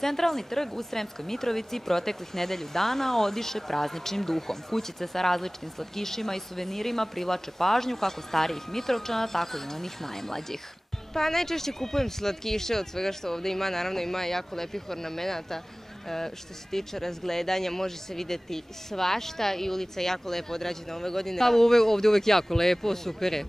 Centralni trg u Sremskoj Mitrovici proteklih nedelju dana odiše prazničnim duhom. Kućice sa različitim slatkišima i suvenirima privlače pažnju kako starijih Mitrovčana, tako i onih najmlađih. Pa najčešće kupujem slatkiše od svega što ovde ima, naravno ima jako lepih ornamenata. E, Što se tiče razgledanja, može se videti svašta i ulica je jako lepo odrađena ove godine. Pa uvek, ovde uvek jako lepo, super je,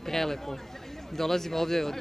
prelepo. Dolazimo ovde od,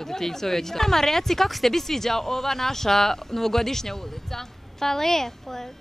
od Detinjca već. Da. Nama reci kako se tebi sviđa ova naša novogodišnja ulica? Pa lepo je.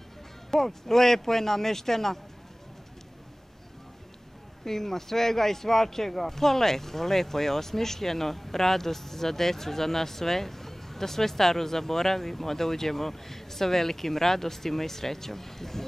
Lepo je nameštena. Ima svega i svačega. Pa lepo, lepo je osmišljeno, radost za decu, za nas sve, da sve staro zaboravimo, da uđemo sa velikim radostima i srećom.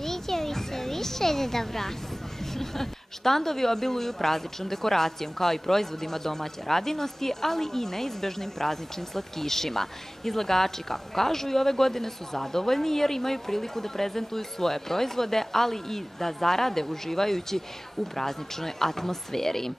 Viđevi se više nedobrosti. Štandovi obiluju prazničnom dekoracijom, kao i proizvodima domaće radinosti, ali i neizbežnim prazničnim slatkišima. Izlagači, kako kažu, i ove godine su zadovoljni jer imaju priliku da prezentuju svoje proizvode, ali i da zarade uživajući u prazničnoj atmosferi.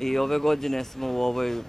I ove godine smo u ovoj e,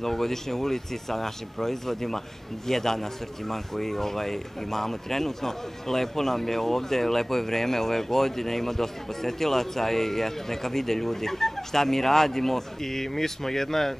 novogodišnjoj ulici sa našim proizvodima, jedan asortiman koji ovaj, imamo trenutno. Lepo nam je ovde, lepo je vreme ove godine, ima dosta posetilaca i eto, neka vide ljudi šta mi radimo. i mi smo jedna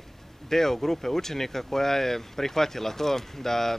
deo grupe učenika koja je prihvatila to da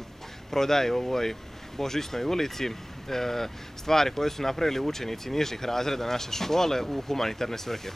prodaje u ovoj Božićnoj ulici e, stvari koje su napravili učenici nižih razreda naše škole u humanitarne svrhe.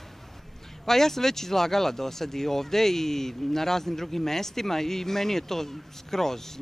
Pa ja sam već izlagala do sad i ovde i na raznim drugim mestima i meni je to skroz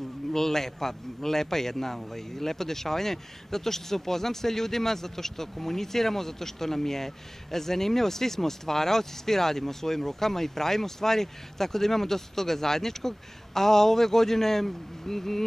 lepa, lepa jedna, ovaj, lepo dešavanje, zato što se upoznam sa ljudima, zato što komuniciramo, zato što nam je zanimljivo, svi smo stvaraoci, svi radimo svojim rukama i pravimo stvari, tako da imamo dosta toga zajedničkog, a ove godine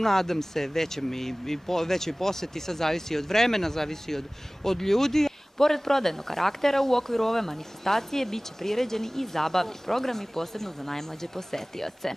nadam se većem i, i po, većoj poseti, sad zavisi od vremena, zavisi od, od ljudi, Pored prodajnog karaktera, u okviru ove manifestacije biće priređeni i zabavni programi, posebno za najmlađe posetioce.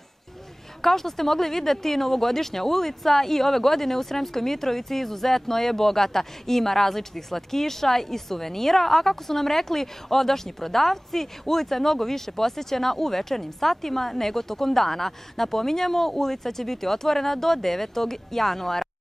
Kao što ste mogli videti, novogodišnja ulica i ove godine u Sremskoj Mitrovici izuzetno je bogata. Ima različitih slatkiša i suvenira, a kako su nam rekli odašnji prodavci, ulica je mnogo više posećena u večernim satima nego tokom dana. Napominjemo, ulica će biti otvorena do 9. januara.